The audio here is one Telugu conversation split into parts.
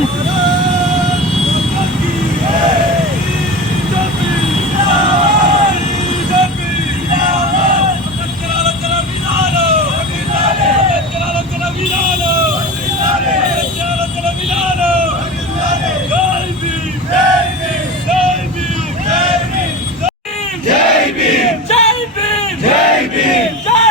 Yun.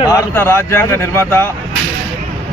భారత రాజ్యాంగ నిర్మాత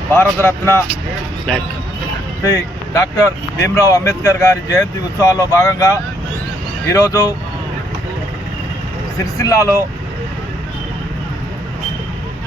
భారతరత్న శ్రీ డాక్టర్ భీమ్రావ్ అంబేద్కర్ గారి జయంతి ఉత్సవాల్లో భాగంగా ఈరోజు సిరిసిల్లాలో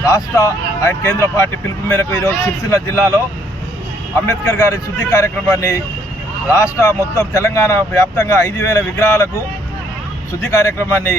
రాష్ట్ర అండ్ కేంద్ర పార్టీ పిలుపు మేరకు ఈరోజు సిరిసిల్ల జిల్లాలో అంబేద్కర్ గారి శుద్ధి కార్యక్రమాన్ని రాష్ట్ర మొత్తం తెలంగాణ వ్యాప్తంగా ఐదు వేల విగ్రహాలకు శుద్ధి కార్యక్రమాన్ని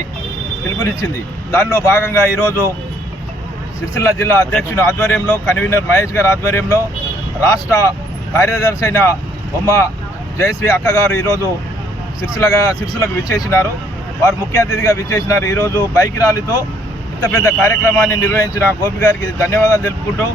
పిలుపునిచ్చింది. దానిలో భాగంగా ఈరోజు సిరిసిల్ల జిల్లా అధ్యక్షుని ఆధ్వర్యంలో కన్వీనర్ మహేష్ గారి ఆధ్వర్యంలో రాష్ట్ర కార్యదర్శి అయిన బొమ్మ జయశ్రీ అక్కగారు ఈరోజు సిరిసిల్లగా సిరిసిల్లకు విచ్చేసినారు. వారు ముఖ్య అతిథిగా విచ్చేసినారు. ఈరోజు బైక్ ర్యాలీతో ఇంత పెద్ద కార్యక్రమాన్ని నిర్వహించిన గోపి గారికి ధన్యవాదాలు తెలుపుకుంటూ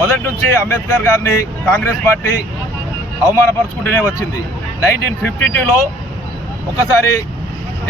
మొదటి నుంచి అంబేద్కర్ గారిని కాంగ్రెస్ పార్టీ అవమానపరుచుకుంటూనే వచ్చింది. నైన్టీన్ ఫిఫ్టీ టూలో ఒకసారి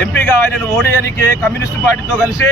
ఎంపీగా ఆయనను ఓడియనికి కమ్యూనిస్టు పార్టీతో కలిసి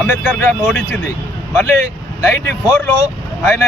అంబేద్కర్ గారిని ఓడించింది. మళ్ళీ నైన్టీ ఫోర్లో ఆయన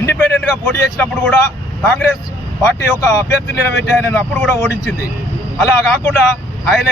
ఇండిపెండెంట్గా పోటీ చేసినప్పుడు కూడా కాంగ్రెస్ పార్టీ ఒక అభ్యర్థిని నిలబెట్టి ఆయనను అప్పుడు కూడా ఓడించింది. అలా కాకుండా ఆయన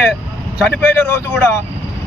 చనిపోయిన రోజు కూడా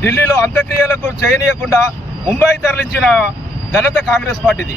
ఢిల్లీలో అంత్యక్రియలకు చేయనీయకుండా ముంబై తరలించిన ఘనత కాంగ్రెస్ పార్టీది.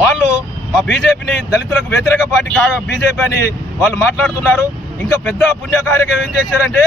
వాళ్ళు మా బీజేపీని దళితులకు వ్యతిరేక పార్టీ కా బీజేపీ అని వాళ్ళు మాట్లాడుతున్నారు. ఇంకా పెద్ద పుణ్య కార్యక్రమం ఏం చేశారంటే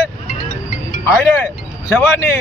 ఆయనే శవాన్ని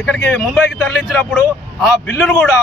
ఇక్కడికి ముంబైకి తరలించినప్పుడు ఆ బిల్లును కూడా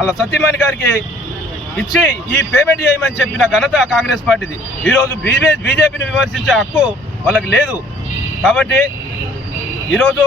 అలా సత్యమణి గారికి ఇచ్చి ఈ పేమెంట్ చేయమని చెప్పిన ఘనత కాంగ్రెస్ పార్టీది. ఈరోజు బీజే బీజేపీని విమర్శించే హక్కు వాళ్ళకి లేదు. కాబట్టి ఈరోజు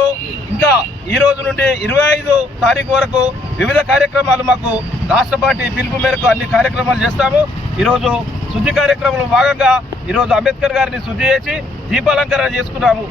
ఇంకా ఈరోజు నుండి ఇరవై ఐదు తారీఖు వరకు వివిధ కార్యక్రమాలు మాకు రాష్ట్ర పార్టీ పిలుపు మేరకు అన్ని కార్యక్రమాలు చేస్తాము. ఈరోజు శుద్ధి కార్యక్రమంలో భాగంగా ఈరోజు అంబేద్కర్ గారిని శుద్ధి చేసి దీపాలంకరణ చేసుకున్నాము.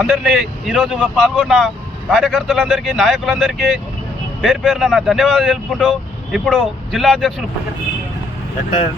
అందరినీ ఈరోజు పాల్గొన్న కార్యకర్తలందరికీ నాయకులందరికీ పేరు పేరున నా ధన్యవాదాలు తెలుపుకుంటూ ఇప్పుడు జిల్లా అధ్యక్షుడు డాక్టర్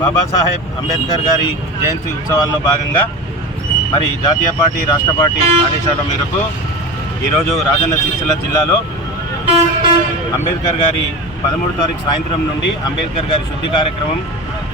బాబాసాహెబ్ అంబేద్కర్ గారి జయంతి ఉత్సవాల్లో భాగంగా మరి జాతీయ పార్టీ రాష్ట్ర పార్టీ ఆదేశాల మేరకు ఈరోజు రాజన్న సిరిసిల్ల జిల్లాలో అంబేద్కర్ గారి పదమూడు తారీఖు సాయంత్రం నుండి అంబేద్కర్ గారి శుద్ధి కార్యక్రమం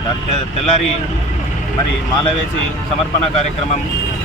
డాక్టర్ తెల్లారి మరి మాల వేసి సమర్పణ కార్యక్రమం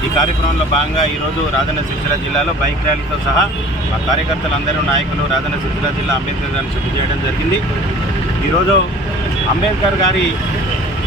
ఈ కార్యక్రమంలో భాగంగా ఈరోజు రాజన్న సిరిసిల్ల జిల్లాలో బైక్ ర్యాలీతో సహా మా కార్యకర్తలందరూ నాయకులు రాజన్న సిరిసిల్ల జిల్లా అంబేద్కర్ గారిని శుద్ధి చేయడం జరిగింది. ఈరోజు అంబేద్కర్ గారి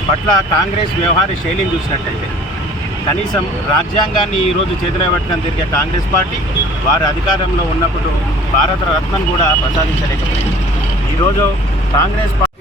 పట్ల కాంగ్రెస్ వ్యవహార శైలిని చూసినట్టయితే కనీసం రాజ్యాంగాన్ని ఈరోజు చేతిలో పెట్టుకొని తిరిగే కాంగ్రెస్ పార్టీ వారు అధికారంలో ఉన్నప్పుడు భారత రత్నం కూడా ప్రసాదించలేకపోయింది. ఈరోజు కాంగ్రెస్ పార్టీ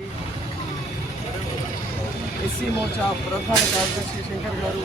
ఎస్సీ మోర్చా ప్రధాన కార్యదర్శి శంకర్ గారు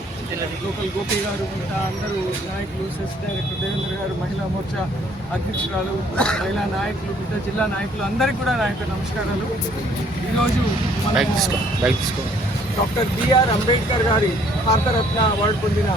లోకల్ గోపి గారు ఇంకా అందరూ నాయకులు సెస్ డైరెక్టర్ దేవేంద్ర గారు మహిళా మోర్చా అధ్యక్షురాలు మహిళా నాయకులు బిడ్డ జిల్లా నాయకులు అందరికీ కూడా నా యొక్క నమస్కారాలు. ఈరోజు డాక్టర్ బిఆర్ అంబేద్కర్ గారి భారతరత్న అవార్డు పొందిన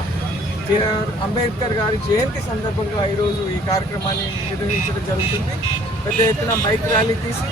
అంబేద్కర్ గారి జయంతి సందర్భంగా ఈరోజు ఈ కార్యక్రమాన్ని నిర్వహించడం జరుగుతుంది. పెద్ద ఎత్తున బైక్ ర్యాలీ తీసి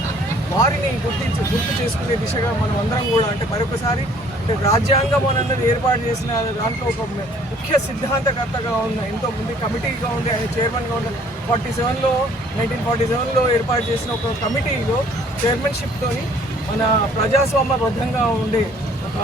వారిని గుర్తించి గుర్తు చేసుకునే దిశగా మనం అందరం కూడా అంటే మరొకసారి అంటే రాజ్యాంగం అన్నది ఏర్పాటు చేసిన దాంట్లో ఒక ముఖ్య సిద్ధాంతకర్తగా ఉన్న ఎంతో ముందు కమిటీగా ఉండే ఆయన చైర్మన్గా ఉన్న ఫార్టీ సెవెన్లో నైన్టీన్ ఫార్టీ సెవెన్లో ఏర్పాటు చేసిన ఒక కమిటీలో చైర్మన్షిప్తోని మన ప్రజాస్వామ్యబద్ధంగా ఉండే ఒక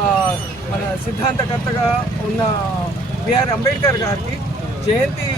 మన సిద్ధాంతకర్తగా ఉన్న బిఆర్ అంబేద్కర్ గారికి జయంతి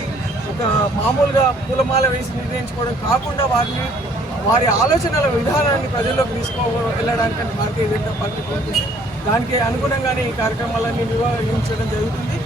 ఒక మామూలుగా పూలమాల వేసి నిర్ణయించుకోవడం కాకుండా వారిని వారి ఆలోచనల విధానాన్ని ప్రజల్లోకి తీసుకో వెళ్ళడానికి భారతీయ జనతా పార్టీ కోరుతుంది. దానికి అనుగుణంగానే ఈ కార్యక్రమాలన్నీ నిర్వహించడం జరుగుతుంది.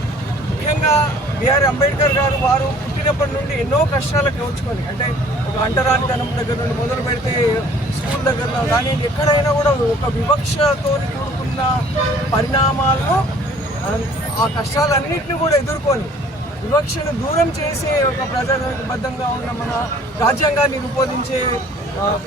ముఖ్యంగా బిఆర్ అంబేద్కర్ గారు వారు పుట్టినప్పటి నుండి ఎన్నో కష్టాలకు ఓర్చుకొని అంటే ఒక అంటరానితనం దగ్గర నుండి మొదలు పెడితే స్కూల్ దగ్గరలో కానీ ఎక్కడైనా కూడా ఒక వివక్షతో కూడుకున్న పరిణామాల్లో ఆ- కష్టాలన్నింటినీ కూడా ఎదుర్కొని వివక్షను దూరం చేసే ఒక ప్రజాబద్ధంగా ఉన్న మన రాజ్యాంగాన్ని రూపొందించే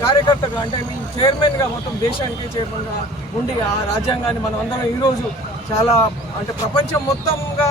కార్యకర్తగా అంటే మీ చైర్మన్గా మొత్తం దేశానికి చైర్మన్గా ఉండి ఆ రాజ్యాంగాన్ని మనం అందరం ఈరోజు చాలా అంటే ప్రపంచం మొత్తంగా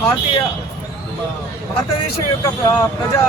భారతీయ భారతదేశం యొక్క ప్రజా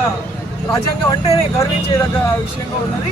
రాజ్యాంగం అంటేనే గర్వించేదగ్గ విషయంగా ఉన్నది.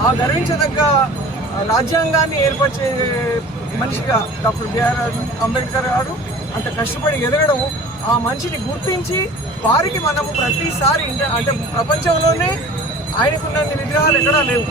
ఆ గర్వించదగ్గ రాజ్యాంగాన్ని ఏర్పరిచే మనిషిగా డాక్టర్ బిఆర్ అంబేద్కర్ గారు అంత కష్టపడి ఎదగడం ఆ మనిషిని గుర్తించి వారికి మనము ప్రతిసారి అంటే ప్రపంచంలోనే ఆయనకున్న విగ్రహాలు ఎక్కడా లేవు.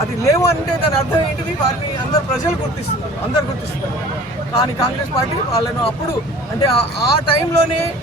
అది లేవు అంటే దాని అర్థం ఏంటిది? వారిని అందరు ప్రజలు గుర్తిస్తున్నారు అందరు గుర్తిస్తున్నారు. కానీ కాంగ్రెస్ పార్టీ వాళ్ళను అప్పుడు అంటే ఆ- టైంలోనే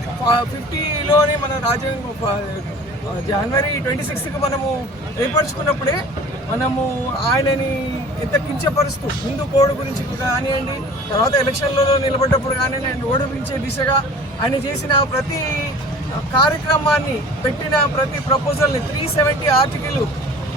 ఫిఫ్టీలోనే మన రాజ్యాంగం జనవరి ట్వంటీ సిక్స్త్కి మనము ఏర్పరచుకున్నప్పుడే మనము ఆయనని ఎంత కించపరుస్తూ హిందూ కోడ్ గురించి కానివ్వండి తర్వాత ఎలక్షన్లలో నిలబడ్డప్పుడు కానివ్వండి ఆయన ఓడిపించే దిశగా ఆయన చేసిన ప్రతి కార్యక్రమాన్ని పెట్టిన ప్రతి ప్రపోజల్ని త్రీ సెవెంటీ ఆర్టికల్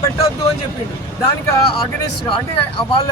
పెట్టొద్దు అని చెప్పిండు. దానికి అగనెస్ట్ అంటే వాళ్ళ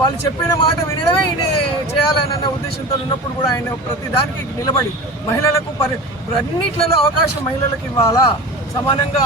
వాళ్ళు చెప్పిన మాట వినడమే ఈయన చేయాలని అన్న ఉద్దేశంతో ఉన్నప్పుడు కూడా ఆయన ప్రతి దానికి నిలబడి మహిళలకు పరి అన్నిట్లలో అవకాశం మహిళలకు ఇవ్వాలా? సమానంగా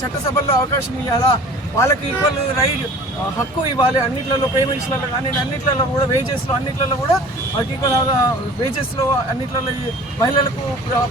చట్టసభల్లో అవకాశం ఇవ్వాలా వాళ్ళకి ఈక్వల్ రైట్ హక్కు ఇవ్వాలి. అన్నిట్లలో పేమెంట్స్లలో కానీ అన్నిట్లలో కూడా వేజెస్లో అన్నిట్లలో కూడా వాళ్ళకి ఈక్వల్ వేజెస్లో అన్నిట్లలో మహిళలకు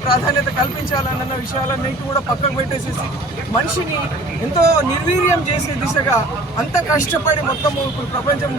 ప్రాధాన్యత కల్పించాలన్న విషయాలన్నిటి కూడా పక్కకు పెట్టేసేసి మనిషిని ఎంతో నిర్వీర్యం చేసే దిశగా అంత కష్టపడి మొత్తము ఇప్పుడు ప్రపంచం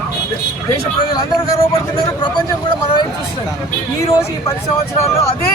దేశ ప్రజలు అందరూ గర్వపడుతున్నారు. ప్రపంచం కూడా మన వైపు చూస్తున్నారు ఈ రోజు ఈ పది సంవత్సరాల్లో అదే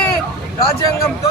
రాజ్యాంగంతో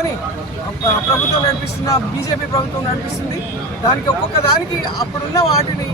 ప్రభుత్వం నడిపిస్తున్న బీజేపీ ప్రభుత్వం నడిపిస్తుంది. దానికి ఒక్కొక్క దానికి అప్పుడున్న వాటిని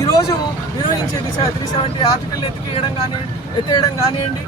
ఈరోజు నిర్వహించే దిశ త్రీ సెవెంటీ ఆర్టికల్ ఎత్తికేయడం కానీ ఎత్తేయడం కానివ్వండి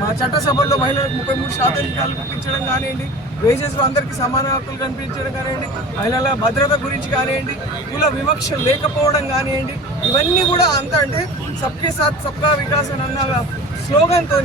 మా చట్టసభల్లో మహిళలకు ముప్పై మూడు శాతం కల్పించడం కానివ్వండి వేజెస్లో అందరికీ సమాన హక్కులు కనిపించడం కానివ్వండి మహిళల భద్రత గురించి కానివ్వండి కుల వివక్ష లేకపోవడం కానివ్వండి ఇవన్నీ కూడా అంత అంటే సబ్కే సాత్ సబ్కా వికాస్ అన్న స్లోగన్తో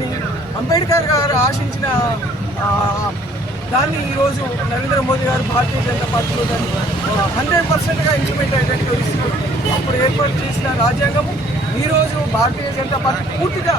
అంబేద్కర్ గారు ఆశించిన దాన్ని ఈరోజు నరేంద్ర మోదీ గారు భారతీయ జనతా పార్టీలో దాన్ని హండ్రెడ్ పర్సెంట్గా ఇంప్లిమెంట్ అయ్యేటట్టు ఇస్తున్నారు అప్పుడు ఏర్పాటు చేసిన రాజ్యాంగము ఈరోజు భారతీయ జనతా పార్టీ పూర్తిగా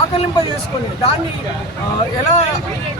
ఆకలింప చేసుకొని దాన్ని ఎలా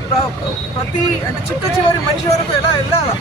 ప్ర- ప్రతి అంటే చిట్ట చివరి మనిషి వరకు ఎలా వెళ్ళాలా?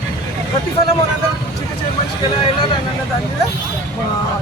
ప్రతిఫలం అనగా చిట్ట చివరి మనిషికి ఎలా వెళ్ళాలని అన్న దాని మీద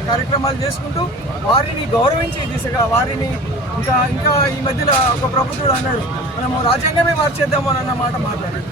కార్యక్రమాలు చేసుకుంటూ వారిని గౌరవించే దిశగా వారిని ఇంకా ఇంకా ఈ మధ్యలో ఒక ప్రభుత్వుడు అన్నాడు మనము రాజ్యాంగమే మార్చేద్దాము అన్న మాట మాట్లాడారు.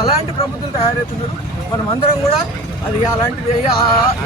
అలాంటి ప్రభుత్వం తయారవుతున్నారు. మనం అందరం కూడా అది అలాంటిది ఏ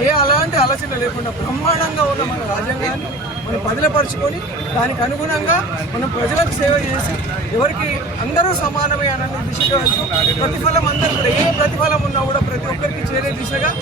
ఏ అలాంటి ఆలోచన లేకుండా బ్రహ్మాండంగా ఉన్న మన రాజ్యాంగాన్ని మనం బదిలపరుచుకొని దానికి అనుగుణంగా మనం ప్రజలకు సేవ చేసి ఎవరికి అందరూ సమానమే అన్న దిశగా వెళ్తూ ప్రతిఫలం అందరూ కూడా ఏ ప్రతిఫలం ఉన్నా కూడా ప్రతి ఒక్కరికి చేరే దిశగా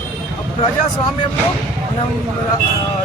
ప్రజాస్వామ్యంలో మనం రా-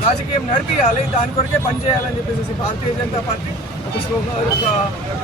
రాజకీయం నడిపియాలి దాని కొరకే పనిచేయాలని చెప్పేసి భారతీయ జనతా పార్టీ ఒక స్లోగన్ ఒక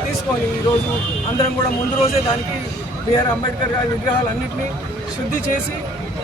తీసుకొని ఈరోజు అందరం కూడా ముందు రోజే దానికి బిఆర్ అంబేద్కర్ గారి విగ్రహాలన్నింటినీ శుద్ధి చేసి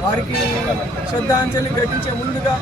వారికి శ్రద్ధాంజలి ఘటించే ముందుగా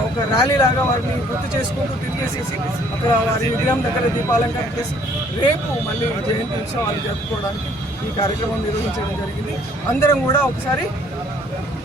ఒక ర్యాలీ లాగా వారిని గుర్తు చేసుకుంటూ తిరిగేసేసి అక్కడ వారి విగ్రహం దగ్గర దీపాలంకరణ చేసి రేపు మళ్ళీ జయంతి ఉత్సవాలు జరుపుకోవడానికి ఈ కార్యక్రమం నిర్వహించడం జరిగింది. అందరం కూడా ఒకసారి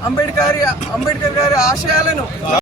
అంబేద్కర్ అంబేద్కర్ గారి ఆశయాలను